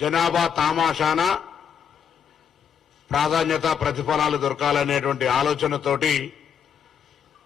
జనాభా తామాషాన ప్రాధాన్యత ప్రతిఫలాలు దొరకాలనేటువంటి ఆలోచనతోటి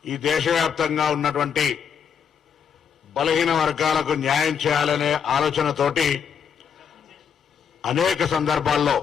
ఈ దేశవ్యాప్తంగా ఉన్నటువంటి బలహీన వర్గాలకు న్యాయం చేయాలనే ఆలోచనతోటి అనేక సందర్భాల్లో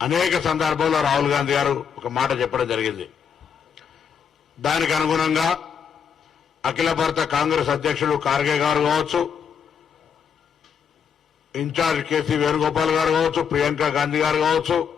అనేక సందర్భాల్లో రాహుల్ గాంధీ గారు ఒక మాట చెప్పడం జరిగింది. దానికి అనుగుణంగా అఖిల భారత కాంగ్రెస్ అధ్యక్షుడు ఖార్గే గారు కావచ్చు ఇన్ఛార్జ్ కేసీ వేణుగోపాల్ గారు కావచ్చు ప్రియాంక గాంధీ గారు కావచ్చు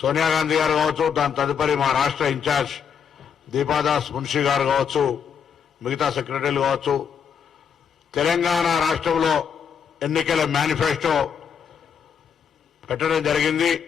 సోనియా గాంధీ గారు కావచ్చు దాని తదుపరి మా రాష్ట్ర ఇన్ఛార్జ్ దీపాదాస్ మున్షి గారు కావచ్చు మిగతా సెక్రటరీలు కావచ్చు. తెలంగాణ రాష్ట్రంలో ఎన్నికల మేనిఫెస్టో పెట్టడం జరిగింది.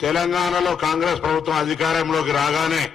తెలంగాణలో కాంగ్రెస్ ప్రభుత్వం అధికారంలోకి రాగానే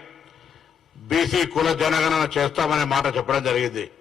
బీసీ కుల జనగణన చేస్తామనే మాట చెప్పడం జరిగింది.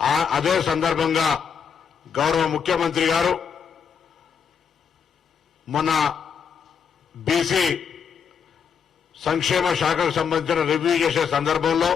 ఆ- అదే సందర్భంగా గౌరవ ముఖ్యమంత్రి గారు మొన్న బీసీ సంక్షేమ శాఖకు సంబంధించిన రివ్యూ చేసే సందర్భంలో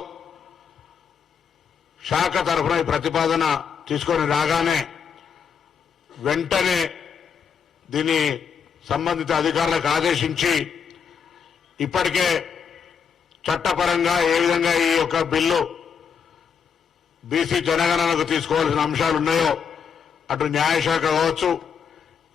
శాఖ తరఫున ఈ ప్రతిపాదన తీసుకొని రాగానే వెంటనే దీన్ని సంబంధిత అధికారులకు ఆదేశించి ఇప్పటికే చట్టపరంగా ఏ విధంగా ఈ యొక్క బిల్లు బీసీ జనగణనకు తీసుకోవాల్సిన అంశాలు ఉన్నాయో అటు న్యాయశాఖ కావచ్చు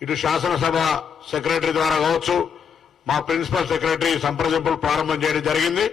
ఇటు శాసనసభ సెక్రటరీ ద్వారా కావచ్చు మా ప్రిన్సిపల్ సెక్రటరీ సంప్రదింపులు ప్రారంభం చేయడం జరిగింది.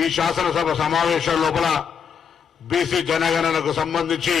ఈ శాసనసభ సమావేశాల లోపల బీసీ జనగణనకు సంబంధించి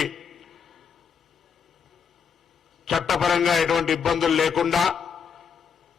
చట్టపరంగా ఎటువంటి ఇబ్బందులు లేకుండా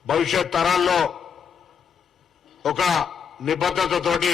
భవిష్యత్ తరాల్లో ఒక నిబద్ధతతోటి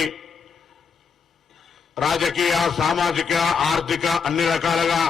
రాజకీయ సామాజిక ఆర్థిక అన్ని రకాలుగా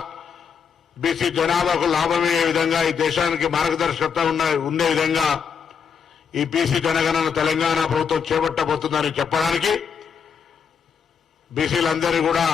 బీసీ జనాభాకు లాభమయ్యే విధంగా ఈ దేశానికి మార్గదర్శకత్వం ఉన్న ఉండే విధంగా ఈ బీసీ జనగణన తెలంగాణ ప్రభుత్వం చేపట్టబోతుందని చెప్పడానికి బీసీలందరూ కూడా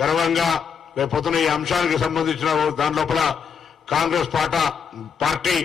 గర్వంగా రేపొద్దున ఈ అంశానికి సంబంధించిన దాని లోపల కాంగ్రెస్ పాట పార్టీ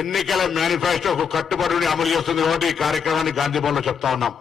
ఎన్నికల మేనిఫెస్టోకు కట్టుబడిని అమలు చేస్తుంది కాబట్టి ఈ కార్యక్రమాన్ని గాంధీభవన్లో చెప్తా ఉన్నాం.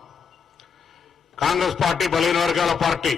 కాంగ్రెస్ పార్టీ బలహీన వర్గాల పార్టీ.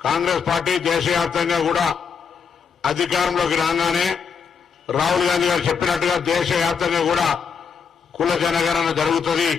కాంగ్రెస్ పార్టీ దేశవ్యాప్తంగా కూడా అధికారంలోకి రాగానే రాహుల్ గాంధీ గారు చెప్పినట్టుగా దేశవ్యాప్తంగా కూడా కుల జనగణన జరుగుతుంది.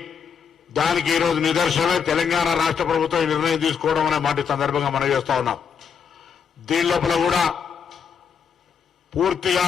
దానికి ఈరోజు నిదర్శనమే. తెలంగాణ రాష్ట్ర ప్రభుత్వం నిర్ణయం తీసుకోవడం అనే మాట సందర్భంగా మనం చేస్తా ఉన్నాం. దీని లోపల కూడా పూర్తిగా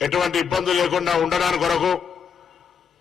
ఎటువంటి ఇబ్బందులు లేకుండా ఉండడానికి కొరకు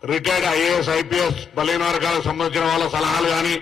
రిటైర్డ్ ఐఏఎస్ ఐపీఎస్ బలహీన వర్గాలకు సంబంధించిన వాళ్ళ సలహాలు కానీ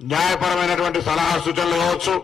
న్యాయపరమైనటువంటి సలహా సూచనలు కావచ్చు.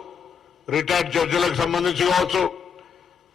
రిటైర్డ్ జడ్జిలకు సంబంధించి కావచ్చు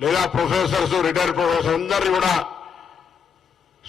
లేదా ప్రొఫెసర్స్ రిటైర్డ్ ప్రొఫెసర్స్ అందరినీ కూడా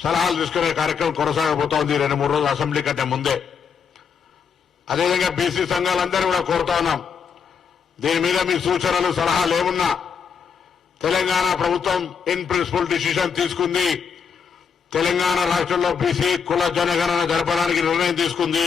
సలహాలు తీసుకునే కార్యక్రమం కొనసాగబోతా ఉంది. రెండు మూడు రోజులు అసెంబ్లీ కంటే ముందే. అదేవిధంగా బీసీ సంఘాలందరూ కూడా కోరుతా ఉన్నాం. దీని మీద మీ సూచనలు సలహాలు ఏమున్నా తెలంగాణ ప్రభుత్వం ఇన్ ప్రిన్సిపల్ డిసిషన్ తీసుకుంది. తెలంగాణ రాష్ట్రంలో బీసీ కుల జనగణన జరపడానికి నిర్ణయం తీసుకుంది.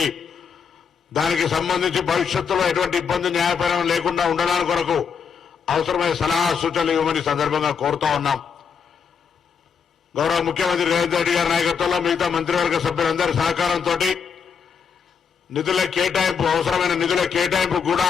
దానికి సంబంధించి భవిష్యత్తులో ఎటువంటి ఇబ్బంది న్యాయపరం లేకుండా ఉండడానికి కొరకు అవసరమైన సలహా సూచనలు ఇవ్వమని సందర్భంగా కోరుతా ఉన్నాం. గౌరవ ముఖ్యమంత్రి రేవంత్ రెడ్డి గారి నాయకత్వంలో మిగతా మంత్రివర్గ సభ్యులందరి సహకారంతో నిధుల కేటాయింపు అవసరమైన నిధుల కేటాయింపు కూడా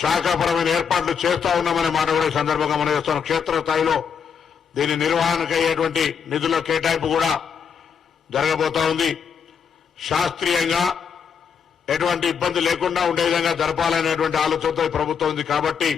శాఖాపరమైన ఏర్పాట్లు చేస్తా ఉన్నామనే మాట కూడా ఈ సందర్భంగా మనం చేస్తున్నాం. క్షేత్రస్థాయిలో దీని నిర్వహణకు అయ్యేటువంటి నిధుల కేటాయింపు కూడా జరగబోతా ఉంది. శాస్త్రీయంగా ఎటువంటి ఇబ్బంది లేకుండా ఉండే విధంగా జరపాలనేటువంటి ఆలోచనతో ఈ ప్రభుత్వం ఉంది కాబట్టి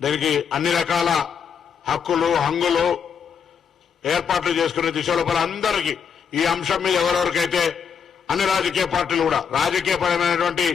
దీనికి అన్ని రకాల హక్కులు హంగులు ఏర్పాట్లు చేసుకునే దిశలోపల అందరికీ ఈ అంశం మీద ఎవరెవరికైతే అన్ని రాజకీయ పార్టీలు కూడా రాజకీయపరమైనటువంటి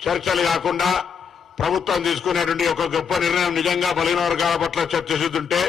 చర్చలు కాకుండా ప్రభుత్వం తీసుకునేటువంటి ఒక గొప్ప నిర్ణయం నిజంగా బలహీన వర్గాల పట్ల చర్చిస్తుంటే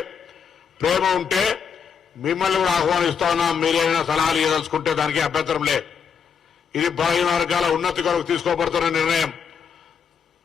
ప్రేమ ఉంటే మిమ్మల్ని కూడా ఆహ్వానిస్తా ఉన్నాం. మీరేమైనా సలహాలు ఇవ్వదలుచుకుంటే దానికి అభ్యంతరం లేదు. ఇది బలహీన వర్గాల ఉన్నతి కొరకు తీసుకోబడుతున్న నిర్ణయం.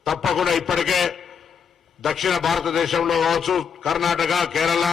తప్పకుండా ఇప్పటికే దక్షిణ భారతదేశంలో కావచ్చు కర్ణాటక కేరళ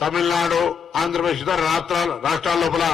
తమిళనాడు ఆంధ్రప్రదేశ్ ఇతర రాష్ట్రాల రాష్ట్రాల లోపల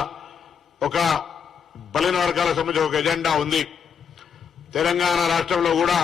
ఒక బలిన వర్గాలకు సంబంధించి ఒక ఎజెండా ఉంది. తెలంగాణ రాష్ట్రంలో కూడా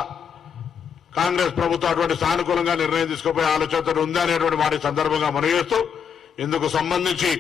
కాంగ్రెస్ ప్రభుత్వం అటువంటి సానుకూలంగా నిర్ణయం తీసుకోపోయే ఆలోచనతో ఉంది అనేటువంటి వాటి సందర్భంగా మనం ఇందుకు సంబంధించి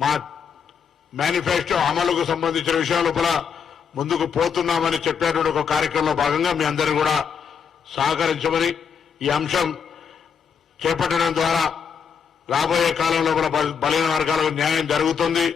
మా మేనిఫెస్టో అమలుకు సంబంధించిన విషయాల లోపల ముందుకు పోతున్నామని చెప్పేటువంటి ఒక కార్యక్రమంలో భాగంగా మీ అందరూ కూడా సహకరించమని ఈ అంశం చేపట్టడం ద్వారా రాబోయే కాలంలో కూడా బలైన బలహీన వర్గాలకు న్యాయం జరుగుతుంది.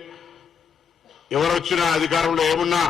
ఎవరొచ్చినా అధికారంలో ఏమున్నా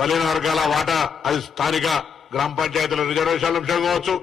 బలహీన వర్గాల వాటా అది స్థానిక గ్రామ పంచాయతీల రిజర్వేషన్ల అంశం కావచ్చు.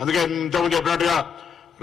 అందుకే ఇంతకుముందు చెప్పినట్టుగా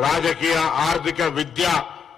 రాజకీయ ఆర్థిక విద్య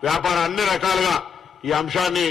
వ్యాపారం అన్ని రకాలుగా ఈ అంశాన్ని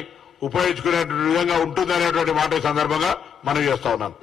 ఉపయోగించుకునే విధంగా ఉంటుందనేటువంటి మాట ఈ సందర్భంగా మనం చేస్తా ఉన్నాను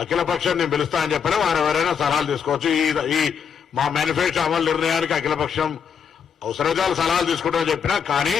అఖిల పక్షం నేను పిలుస్తా అని చెప్పిన వారు ఎవరైనా సలహాలు తీసుకోవచ్చు. ఈ ఈ మా మేనిఫెస్టో అమలు నిర్ణయానికి అఖిల పక్షం అవసరమైతే సలహాలు తీసుకుంటామని చెప్పినా కానీ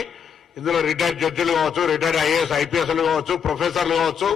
ఇందులో రిటైర్డ్ జడ్జిలు కావచ్చు రిటైర్డ్ ఐఏఎస్ ఐపీఎస్లు కావచ్చు ప్రొఫెసర్లు కావచ్చు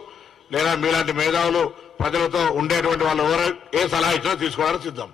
లేదా మీలాంటి మేధావులు ప్రజలతో ఉండేటువంటి వాళ్ళు ఎవరు ఏ సలహా ఇచ్చినా తీసుకోవడానికి సిద్ధం.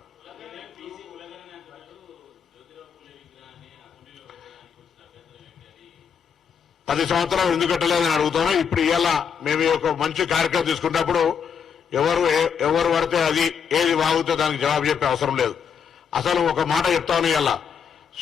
పది సంవత్సరాలు ఎందుకు కట్టలేదని అడుగుతాను. ఇప్పుడు ఇలా మేము ఒక మంచి కార్యక్రమం తీసుకున్నప్పుడు ఎవరు ఎవరు పడితే అది ఏది వాగుతో దానికి జవాబు చెప్పే అవసరం లేదు. అసలు ఒక మాట చెప్తాను ఇలా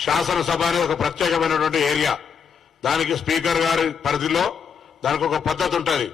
శాసనసభ అనేది ఒక ప్రత్యేకమైనటువంటి ఏరియా. దానికి స్పీకర్ గారి పరిధిలో దానికి ఒక పద్ధతి ఉంటుంది.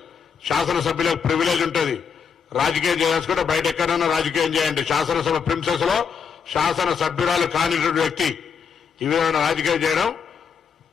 శాసనసభ్యులకు ప్రివిలేజ్ ఉంటుంది. రాజకీయం చేయాల్సుకుంటే బయట ఎక్కడైనా రాజకీయం చేయండి. శాసనసభ ప్రిన్సెస్లో శాసన సభ్యురాలు కానిటువంటి వ్యక్తి. ఈ విధమైన రాజకీయం చేయడం?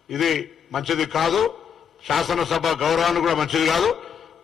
ఇది మంచిది కాదు. శాసనసభ గౌరవాన్ని కూడా మంచిది కాదు.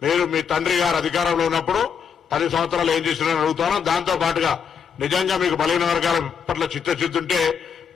మీరు మీ తండ్రి గారు అధికారంలో ఉన్నప్పుడు పది సంవత్సరాలు ఏం చేసినారని అడుగుతాను. దాంతో పాటుగా నిజంగా మీకు బలహీన వర్గాల పట్ల చిత్తశుద్ధి ఉంటే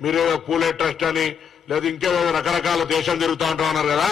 మీరు పూలే ట్రస్ట్ అని లేదా ఇంకేదో రకరకాల దేశం తిరుగుతూ ఉంటాం అన్నారు కదా.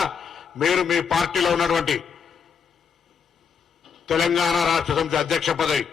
మీరు మీ పార్టీలో ఉన్నటువంటి తెలంగాణ రాష్ట్ర సమితి అధ్యక్ష పదవి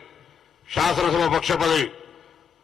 శాసనసభ పక్ష పదవి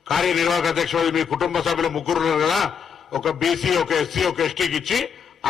కార్యనిర్వాహక అధ్యక్ష పదవి మీ కుటుంబ సభ్యులు ముగ్గురు ఉన్నారు కదా. ఒక బీసీ ఒక ఎస్సీ ఒక ఎస్టీకి ఇచ్చి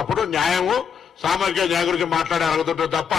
అప్పుడు న్యాయము సామాజిక న్యాయం గురించి మాట్లాడే అడుగుతుంటే తప్ప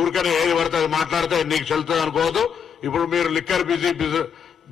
ఊరికనే ఏది పడితే అది మాట్లాడితే నీకు చెల్తుంది అనుకోవద్దు. ఇప్పుడు మీరు లిక్కర్ బిజీ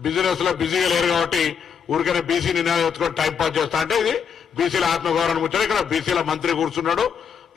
బిజినెస్లో బిజీగా లేరు కాబట్టి ఊరికనే బీసీ నినాదం ఎత్తుకొని టైం పాస్ చేస్తా అంటే ఇది బీసీల ఆత్మగౌరవం వచ్చారు ఇక్కడ బీసీల మంత్రి కూర్చున్నాడు.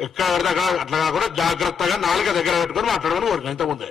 ఎక్కడ పడితే అక్కడ అట్లా కాకుండా జాగ్రత్తగా నాలుక దగ్గర పెట్టుకొని మాట్లాడమని కోరిక ఇంతకుముందే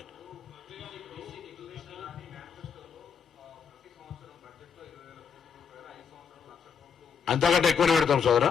అంతకంటే ఎక్కువనే పెడతాం సోదరా.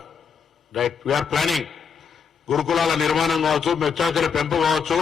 రైట్ వీఆర్ ప్లానింగ్ గురుకులాల నిర్మాణం కావచ్చు మెచ్చార్జీల పెంపు కావచ్చు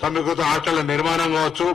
సమీకృత హాస్టళ్ళ నిర్మాణం కావచ్చు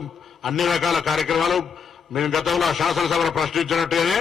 అన్ని రకాల కార్యక్రమాలు మేము గతంలో శాసనసభలో ప్రశ్నించినట్టుగానే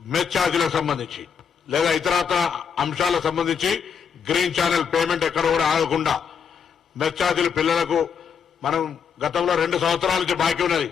మెచ్ ఛార్జీలకు సంబంధించి లేదా ఇతరత్ర అంశాలకు సంబంధించి గ్రీన్ ఛానల్ పేమెంట్ ఎక్కడ కూడా ఆగకుండా మెచ్ ఛార్జీలు పిల్లలకు మనం గతంలో రెండు సంవత్సరాల నుంచి బాకీ ఉన్నది.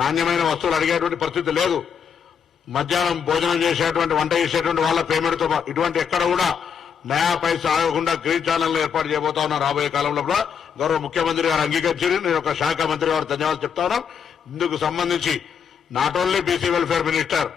నాణ్యమైన వస్తువులు అడిగేటువంటి పరిస్థితి లేదు. మధ్యాహ్నం భోజనం చేసేటువంటి వంట చేసేటువంటి వాళ్ళ పేమెంట్తో ఇటువంటి ఎక్కడ కూడా నయా పైసా ఆగకుండా గ్రీన్ ఛానల్ ఏర్పాటు చేయబోతా ఉన్నాం రాబోయే కాలంలో కూడా. గౌరవ ముఖ్యమంత్రి గారు అంగీకరించారు. నేను ఒక శాఖ మంత్రి గారు ధన్యవాదాలు చెప్తా ఉన్నాం. ఇందుకు సంబంధించి not only BC welfare minister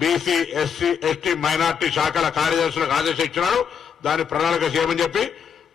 BC SC ST minority శాఖల కార్యదర్శులకు ఆదేశం దాని ప్రణాళిక చేయమని చెప్పి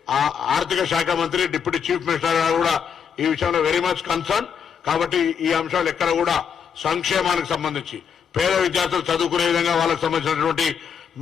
ఆ ఆర్థిక శాఖ మంత్రి డిప్యూటీ చీఫ్ మినిస్టర్ గారు కూడా ఈ విషయంలో వెరీ మచ్ కన్సర్న్. కాబట్టి ఈ అంశాలు ఎక్కడ కూడా సంక్షేమానికి సంబంధించి పేద విద్యార్థులు చదువుకునే విధంగా వాళ్ళకి సంబంధించినటువంటి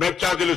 మెట్ ఛార్జీలు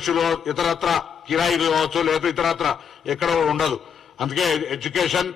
ఇతరత్ర కిరాయిలు కావచ్చు లేదా ఇతరత్ర ఎక్కడ ఉండదు. అందుకే ఎడ్యుకేషన్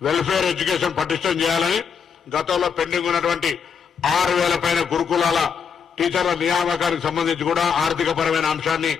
వెల్ఫేర్ ఎడ్యుకేషన్ పటిష్టం చేయాలని గతంలో పెండింగ్ ఉన్నటువంటి ఆరు వేల పైన గురుకులాల టీచర్ల నియామకానికి సంబంధించి కూడా ఆర్థిక పరమైన అంశాన్ని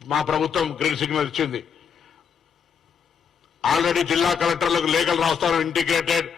మా ప్రభుత్వం గ్రీన్ సిగ్నల్ ఇచ్చింది. ఆల్రెడీ జిల్లా కలెక్టర్లకు లేఖలు రాస్తాను integrated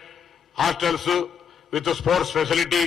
hostels with sports facility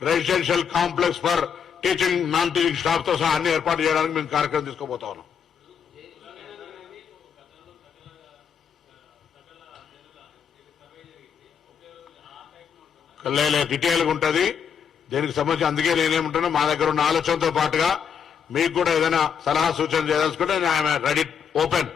residential complex for teaching non teaching స్టాఫ్తో సహా అన్ని ఏర్పాటు చేయడానికి మేము కార్యక్రమం తీసుకోబోతా ఉన్నాం. లేదు డీటెయిల్గా ఉంటుంది. దీనికి సంబంధించి అందుకే నేనేమంటున్నా మా దగ్గర ఉన్న ఆలోచనతో పాటుగా మీకు కూడా ఏదైనా సలహా సూచన చేయదలుచుకుంటే ఐఎమ్ రెడీ ఓపెన్.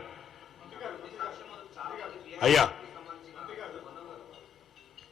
అయ్యా.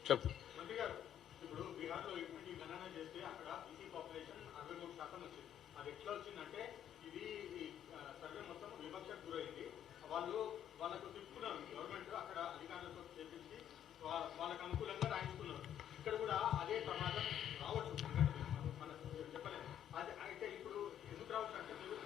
చెప్పు మంత్రి గారు ఇప్పుడు బీహార్లో ఇటువంటి గణన చేస్తే అక్కడ బీసీ పాపులేషన్ అరవై మూడు శాతం వచ్చింది అది ఎట్లా వచ్చిందంటే ఇది ఈ, ఆ, సర్వే మొత్తం వివక్షకు గురైంది వాళ్ళు వాళ్ళకు తిప్పుకున్నారు గవర్నమెంట్ అక్కడ అధికారులతో చేపించి వా- వాళ్ళకు అనుకూలంగా రాయించుకున్నారు ఇక్కడ కూడా అదే ప్రమాదం రావచ్చు ఎందుకంటే మనం- మనం చెప్పలేము అది అయితే ఇప్పుడు ఎందుకు రావచ్చు అంటే మీరు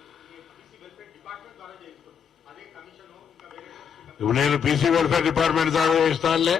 బీసీ వెల్ఫేర్ డిపార్ట్మెంట్ ద్వారా చేయించుకోండి అదే కమిషన్ ఇంకా వేరే ఇంకా ఇప్పుడు నేను బీసీ వెల్ఫేర్ డిపార్ట్మెంట్ ద్వారా చేయిస్తానులే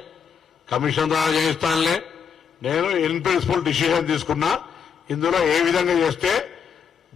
కమిషన్ ద్వారా చేయిస్తానులే. నేను ఇన్ ప్రిన్సిపల్ డిసిషన్ తీసుకున్నా. ఇందులో ఏ విధంగా చేస్తే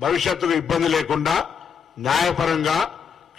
భవిష్యత్తుకు ఇబ్బంది లేకుండా న్యాయపరంగా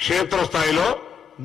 క్షేత్రస్థాయిలో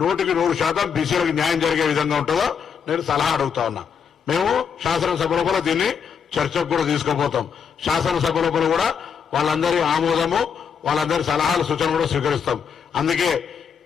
నూటికి నూరు శాతం బీసీలకు న్యాయం జరిగే విధంగా ఉంటుందో నేను సలహా అడుగుతా ఉన్నా. మేము శాసనసభ లోపల దీన్ని చర్చకు కూడా తీసుకుపోతాం. శాసనసభ లోపల కూడా వాళ్ళందరి ఆమోదము వాళ్ళందరి సలహాలు సూచనలు కూడా స్వీకరిస్తాం. అందుకే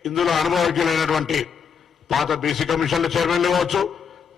ఇందులో అనుభవజ్ఞులైనటువంటి పాత బీసీ కమిషన్ల చైర్మన్ కావచ్చు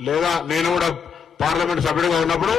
లేదా నేను కూడా పార్లమెంట్ సభ్యుడిగా ఉన్నప్పుడు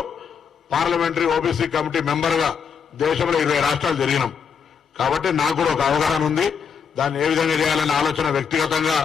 పార్లమెంటరీ ఓబీసీ కమిటీ మెంబర్గా దేశంలో ఇరవై రాష్ట్రాలు జరిగినాం. కాబట్టి నాకు కూడా ఒక అవగాహన ఉంది. దాన్ని ఏ విధంగా చేయాలనే ఆలోచన వ్యక్తిగతంగా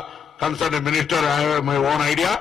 concern minister my own idea.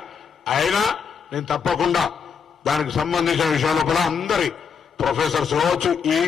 అయినా నేను తప్పకుండా దానికి సంబంధించిన విషయంలో కూడా అందరి ప్రొఫెసర్స్ కావచ్చు ఈ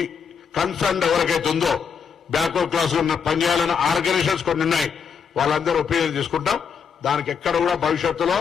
కన్సర్న్ ఎవరికైతే ఉందో బ్యాక్వర్డ్ క్లాస్ ఉన్న పనిచేయాలని ఆర్గనైజేషన్స్ కొన్ని ఉన్నాయి వాళ్ళందరూ ఒపీనియన్ తీసుకుంటాం. దానికి ఎక్కడ కూడా భవిష్యత్తులో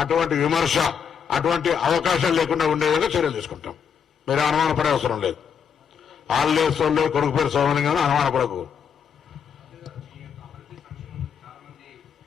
అటువంటి విమర్శ అటువంటి అవకాశం లేకుండా ఉండే విధంగా చర్యలు తీసుకుంటాం. మీరు అనుమానపడే అవసరం లేదు. ఆళ్ళేశ్వరులు సోళ్ళే కొడుకు పేరు సోమని కానీ అనుమానపడకు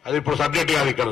అది ఇప్పుడు సబ్జెక్ట్ కాదు ఇక్కడ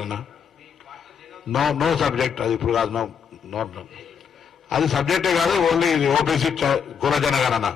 నో నో సబ్జెక్ట్ అది ఇప్పుడు కాదు నో నో అది సబ్జెక్టే కాదు ఓన్లీ ఇది ఓబీసీ కుల జనగణన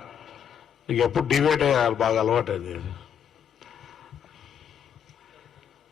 నీకు ఎప్పుడు డిబేట్ అయ్యాలి బాగా అలవాటు అది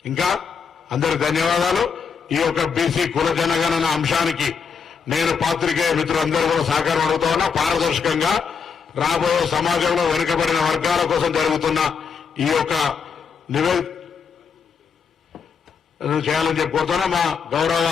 ఇంకా అందరు ధన్యవాదాలు. ఈ యొక్క బీసీ కుల జనగణన అంశానికి నేను పాత్రికేయ మిత్రులందరూ కూడా సహకారం అడుగుతా ఉన్నా. పారదర్శకంగా రాబోయే సమాజంలో వెనుకబడిన వర్గాల కోసం జరుగుతున్న ఈ యొక్క నివేదిక చేయాలని చెప్పి కోరుతున్నా. మా గౌరవ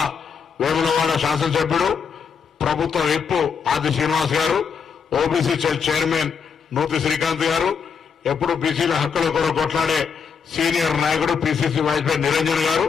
వేములవాడ శాసనసభ్యుడు ప్రభుత్వ విప్పు ఆది శ్రీనివాస్ గారు ఓబీసీ చైర్మన్ నూతి శ్రీకాంత్ గారు ఎప్పుడు బీసీల హక్కుల కొరకు కొట్లాడే సీనియర్ నాయకుడు PCC vice president Niranjan garu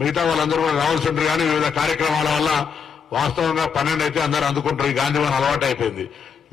మిగతా వాళ్ళందరూ కూడా రావాల్సి ఉంటారు కానీ వివిధ కార్యక్రమాల వల్ల వాస్తవంగా పన్నెండు అయితే అందరూ అందుకుంటారు. ఈ గాంధీవన్ అలవాటు అయిపోయింది.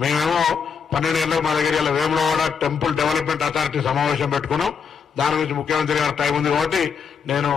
మేమేమో పన్నెండు ఏళ్ళకి మా దగ్గర ఇలా వేములవాడ టెంపుల్ డెవలప్మెంట్ అథారిటీ సమావేశం పెట్టుకున్నాం. దాని గురించి ముఖ్యమంత్రి గారు టైం ఉంది కాబట్టి నేను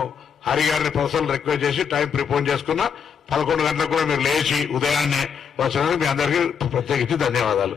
హరి గారిని పర్సనల్ రిక్వెస్ట్ చేసి టైం ప్రిపోన్ చేసుకున్నా. పదకొండు గంటలకు కూడా మీరు లేచి ఉదయాన్నే వచ్చినందుకు మీ అందరికీ ప్రత్యేకించి ధన్యవాదాలు.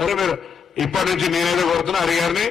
అరే మీరు ఇప్పటి నుంచి నేనేదో కోరుతున్నా హరి గారిని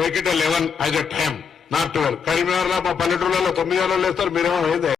make it eleven as a time not twelve కరీంనగర్లో మా పల్లెటూళ్ళలో తొమ్మిది వేలలో లేస్తారు. మీరేమో